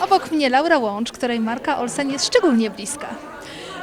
Obok mnie Laura Łącz, której marka Olsen jest szczególnie bliska.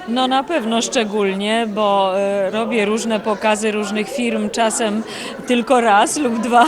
No na pewno szczególnie, bo e, robię różne pokazy różnych firm, czasem tylko raz lub dwa.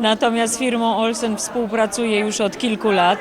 Natomiast z firmą Olsen współpracuję już od kilku lat.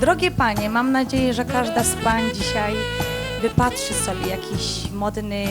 Drogie panie, mam nadzieję, że każda z pań dzisiaj wypatrzy sobie jakiś modny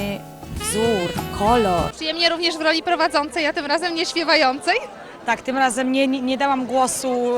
wzór, kolor. Przyjemnie również w roli prowadzącej, a tym razem nie śpiewającej. Tak, tym razem nie, nie dałam głosu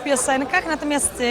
w piosenkach, natomiast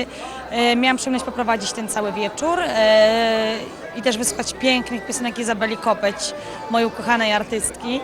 e, miałam przyjemność poprowadzić ten cały wieczór e, i też wysłuchać pięknych piosenek Izabeli Kopeć, mojej ukochanej artystki.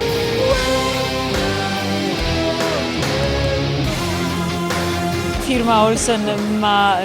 Firma Olsen ma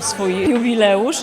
swój jubileusz.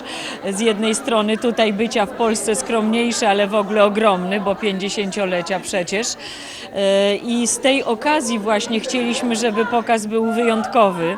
Z jednej strony tutaj bycia w Polsce skromniejszy, ale w ogóle ogromny, bo 50-lecia przecież. E, I z tej okazji właśnie chcieliśmy, żeby pokaz był wyjątkowy.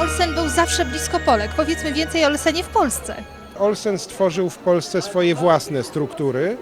Olsen był zawsze blisko Polek. Powiedzmy więcej o Olsenie w Polsce. Olsen stworzył w Polsce swoje własne struktury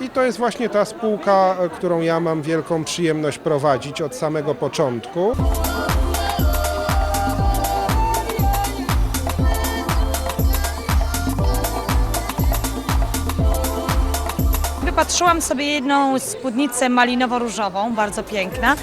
i to jest właśnie ta spółka, którą ja mam wielką przyjemność prowadzić od samego początku. Wypatrzyłam sobie jedną spódnicę malinowo-różową, bardzo piękna.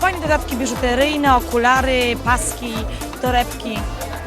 Fajne dodatki biżuteryjne, okulary, paski, torebki.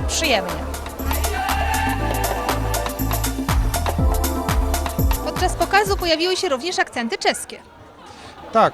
Przyjemnie. Podczas pokazu pojawiły się również akcenty czeskie. Tak,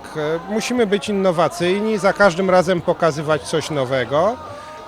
y, musimy być innowacyjni, za każdym razem pokazywać coś nowego.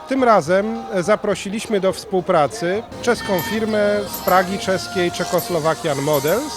Tym razem y, zaprosiliśmy do współpracy czeską firmę z Pragi czeskiej Czechoslowakian Models.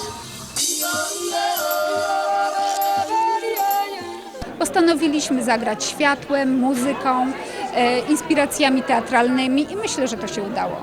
Postanowiliśmy zagrać światłem, muzyką, e, inspiracjami teatralnymi i myślę, że to się udało.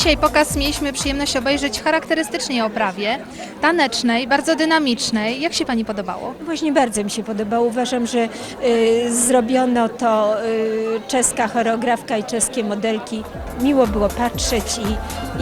Dzisiaj pokaz mieliśmy przyjemność obejrzeć w charakterystycznej oprawie, tanecznej, bardzo dynamicznej. Jak się Pani podobało? Właśnie bardzo mi się podobało. Uważam, że y, zrobiono to y, czeska choreografka i czeskie modelki. Miło było patrzeć i,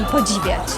i podziwiać.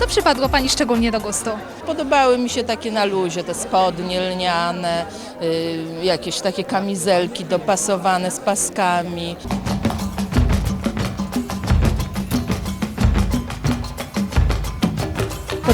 Co przypadło Pani szczególnie do gustu? Podobały mi się takie na luzie, te spodnie lniane, y, jakieś takie kamizelki dopasowane z paskami.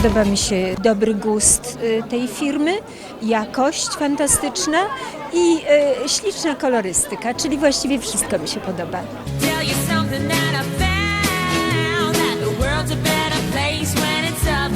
Podoba mi się dobry gust y, tej firmy, jakość fantastyczna i y, śliczna kolorystyka, czyli właściwie wszystko mi się podoba.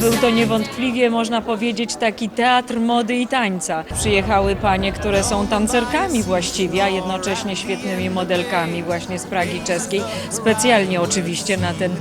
Był to niewątpliwie, można powiedzieć, taki teatr mody i tańca. Przyjechały panie, które są tancerkami właściwie, a jednocześnie świetnymi modelkami właśnie z Pragi czeskiej. Specjalnie oczywiście na ten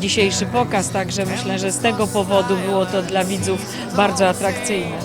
dzisiejszy pokaz, także myślę, że z tego powodu było to dla widzów bardzo atrakcyjne.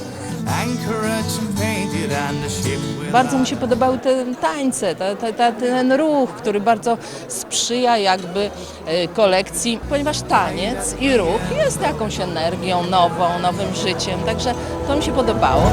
Bardzo mi się podobały te tańce, te, te, te, ten ruch, który bardzo sprzyja jakby e, kolekcji, ponieważ taniec i ruch jest jakąś energią nową, nowym życiem, także to mi się podobało.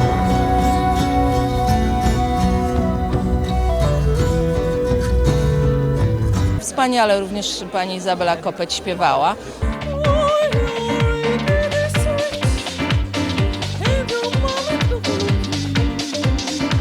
Wspaniale również pani Izabela Kopeć śpiewała.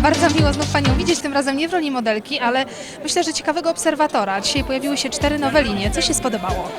Bardzo miło znów Panią widzieć, tym razem nie w roli modelki, ale myślę, że ciekawego obserwatora. Dzisiaj pojawiły się cztery nowe linie. Co się spodobało?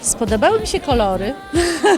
Spodobały mi się kolory.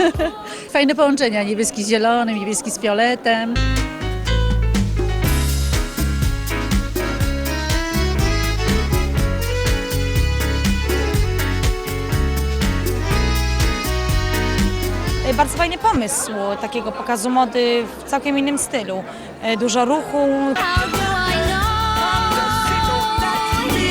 Fajne połączenia, niebieski z zielonym, niebieski z fioletem. Bardzo fajny pomysł takiego pokazu mody w całkiem innym stylu. E, Dużo ruchu?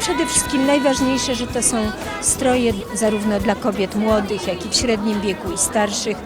Przede wszystkim najważniejsze, że to są stroje zarówno dla kobiet młodych, jak i w średnim wieku i starszych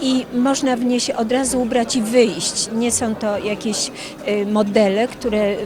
i można w nie się od razu ubrać i wyjść. Nie są to jakieś y, modele, które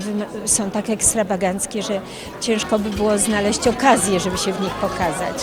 są tak ekstrawaganckie, że ciężko by było znaleźć okazję, żeby się w nich pokazać.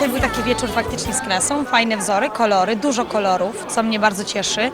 Dzisiaj był taki wieczór faktycznie z klasą, fajne wzory, kolory, dużo kolorów, co mnie bardzo cieszy,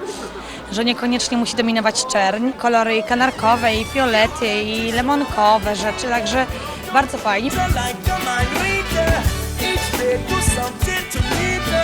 że niekoniecznie musi dominować czerń. Kolory i kanarkowe, i fiolety, i lemonkowe rzeczy, także bardzo fajnie.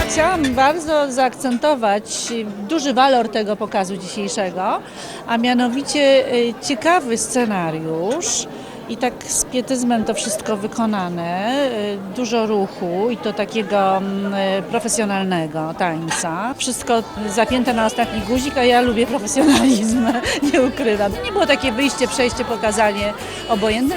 Chciałam bardzo zaakcentować duży walor tego pokazu dzisiejszego, a mianowicie y, ciekawy scenariusz i tak z pietyzmem to wszystko wykonane, y, dużo ruchu i to takiego mm, y, profesjonalnego tańca. Wszystko zapięte na ostatni guzik, a ja lubię profesjonalizm, nie ukrywam. Nie było takie wyjście, przejście, pokazanie obojętne,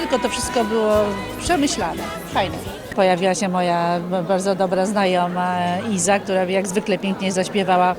tylko to wszystko było przemyślane, fajne. Pojawiła się moja bardzo dobra znajoma Iza, która jak zwykle pięknie zaśpiewała.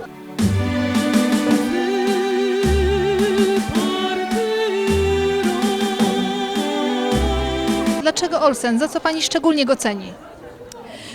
Dlaczego Olsen? Za co pani szczególnie go ceni?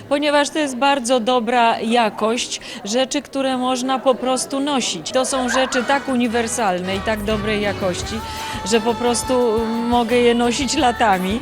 ponieważ to jest bardzo dobra jakość rzeczy, które można po prostu nosić. To są rzeczy tak uniwersalne i tak dobrej jakości, że po prostu mogę je nosić latami.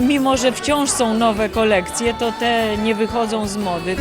Mimo, że wciąż są nowe kolekcje, to te nie wychodzą z mody.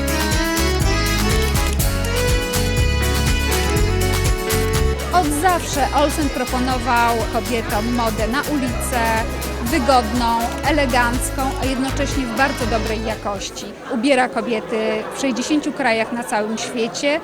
Od zawsze Olsen proponował kobietom modę na ulicę, wygodną, elegancką, a jednocześnie w bardzo dobrej jakości. Ubiera kobiety w 60 krajach na całym świecie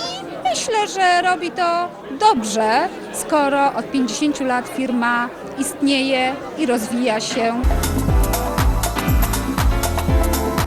i myślę, że robi to dobrze, skoro od 50 lat firma istnieje i rozwija się.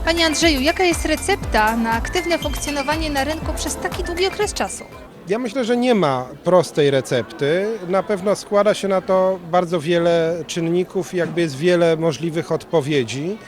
Panie Andrzeju, jaka jest recepta na aktywne funkcjonowanie na rynku przez taki długi okres czasu? Ja myślę, że nie ma prostej recepty. Na pewno składa się na to bardzo wiele czynników jakby jest wiele możliwych odpowiedzi.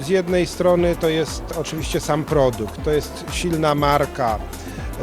Z jednej strony to jest oczywiście sam produkt, to jest silna marka,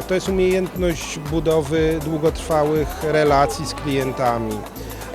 to jest umiejętność budowy długotrwałych relacji z klientami,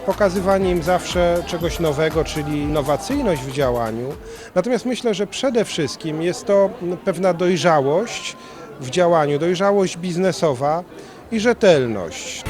pokazywanie im zawsze czegoś nowego, czyli innowacyjność w działaniu. Natomiast myślę, że przede wszystkim jest to pewna dojrzałość w działaniu, dojrzałość biznesowa i rzetelność.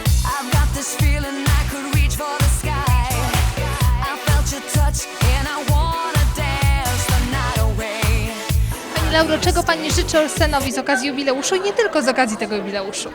Pani Lauro, czego Pani życzy Olsenowi z okazji jubileuszu i nie tylko z okazji tego jubileuszu?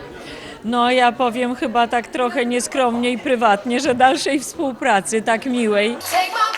No ja powiem chyba tak trochę nieskromnie i prywatnie, że dalszej współpracy tak miłej. Take my